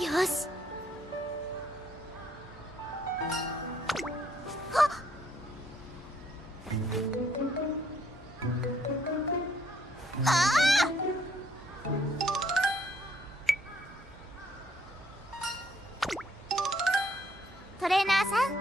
よし。トレーナーさん。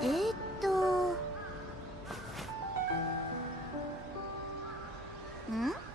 えー、っと。ん？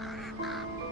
horrible.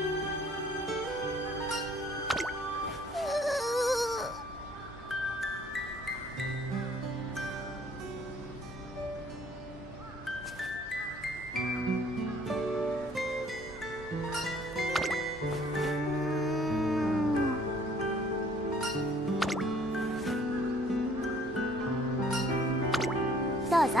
どうぞ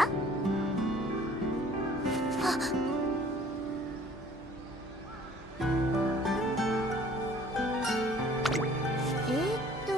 えー、っと。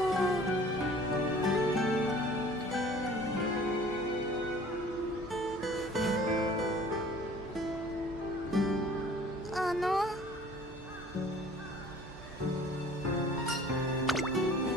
あの。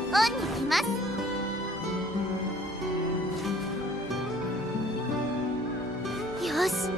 オンに来ます。し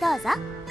どうぞ。